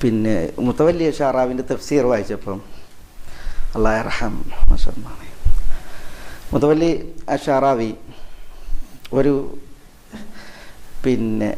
പിന്നെ മുത്തവല്ലിയ ഷാറാവിന്റെ തഫ്സീർ വായിച്ചപ്പം അള്ളാഹ് റഹം മാഷാണ് മുത്തവല്ലി ഷാറാവി ഒരു പിന്നെ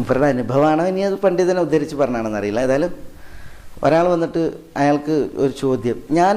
ഇവരുടെ അനുഭവമാണോ ഇനി അത് പണ്ഡിതനെ ഉദ്ധരിച്ച് പറഞ്ഞാണെന്ന് അറിയില്ല. ഏതായാലും ഒരാൾ വന്നിട്ട് അയാൾക്ക് ഒരു ചോദ്യം. ഞാൻ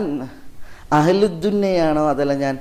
അഹലുദ്ദുന്നയാണോ അതല്ല ഞാൻ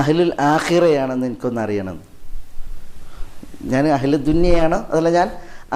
അഹലുൽ ആഹിറയാണെന്ന് എനിക്കൊന്ന് അറിയണം. ഞാൻ അഹലുദ്ദുന്നയാണോ അതല്ല ഞാൻ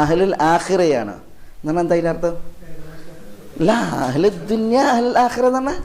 അഹലുൽ ആഹിറയാണോ എന്നാണ് എന്താ അതിനർത്ഥം ആഹിറ എന്ന് പറഞ്ഞാൽ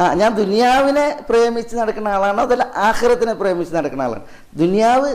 ആ ഞാൻ ദുനിയാവിനെ പ്രേമിച്ച് നടക്കുന്ന ആളാണോ അതല്ല ആഹ്റത്തിനെ പ്രേമിച്ച് നടക്കുന്ന ആളാണ്? ദുനിയാവ്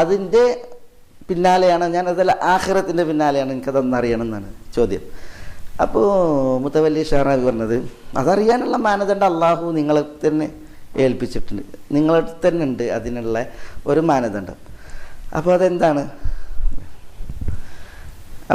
അതിന്റെ പിന്നാലെയാണ് ഞാൻ അതല്ല ആഹ്റത്തിന്റെ പിന്നാലെയാണ് എനിക്കതൊന്നും അറിയണം എന്നാണ് ചോദ്യം. അപ്പോൾ മുത്തവല്ലി ഷാറാബി പറഞ്ഞത് അതറിയാനുള്ള മാനദണ്ഡം അള്ളാഹു നിങ്ങളെ തന്നെ ഏൽപ്പിച്ചിട്ടുണ്ട് നിങ്ങളെ തന്നെ ഉണ്ട് അതിനുള്ള ഒരു മാനദണ്ഡം. അപ്പോൾ അതെന്താണ്?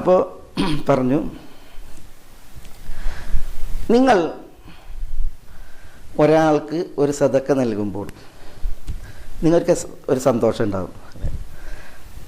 അപ്പോൾ പറഞ്ഞു. നിങ്ങൾ ഒരാൾക്ക് ഒരു സതക്ക നൽകുമ്പോൾ നിങ്ങൾക്ക് ഒരു സന്തോഷം ഉണ്ടാവും.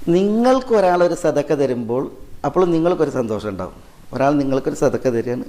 നിങ്ങൾക്ക് ഒരാൾ ഒരു സതക്ക തരുമ്പോൾ അപ്പോൾ നിങ്ങൾക്കൊരു സന്തോഷം ഉണ്ടാകും ഒരാൾ നിങ്ങൾക്കൊരു സതക്ക തരികയാണ്.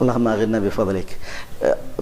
അള്ളാഹ് നബി ഫതലേക്ക്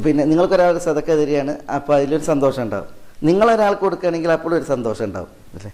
പിന്നെ നിങ്ങൾക്കൊരാൾ ഒരു സതക്ക തരികയാണ് അപ്പോൾ അതിലൊരു സന്തോഷം ഉണ്ടാവും. നിങ്ങളൊരാൾക്ക് കൊടുക്കുകയാണെങ്കിൽ അപ്പോഴും ഒരു സന്തോഷം ഉണ്ടാവും. അല്ലേ?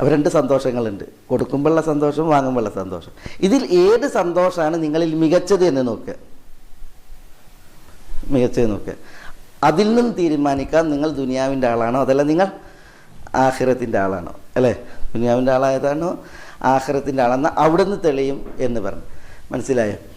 അപ്പോൾ രണ്ട് സന്തോഷങ്ങളുണ്ട്. കൊടുക്കുമ്പോഴുള്ള സന്തോഷം വാങ്ങുമ്പോഴുള്ള സന്തോഷം. ഇതിൽ ഏത് സന്തോഷമാണ് നിങ്ങളിൽ മികച്ചത് എന്ന് നോക്കുക. മികച്ചത് നോക്കുക. അതിൽ നിന്നും തീരുമാനിക്കാൻ നിങ്ങൾ ദുനിയാവിന്റെ ആളാണോ? അതല്ല നിങ്ങൾ ആഹ്റത്തിന്റെ ആളാണോ? അല്ലേ? ദുനിയാവിന്റെ ആളായതാണോ? ആഹ്റത്തിന്റെ ആളെന്ന് അവിടെ നിന്ന് തെളിയും എന്ന് പറഞ്ഞു. മനസ്സിലായോ?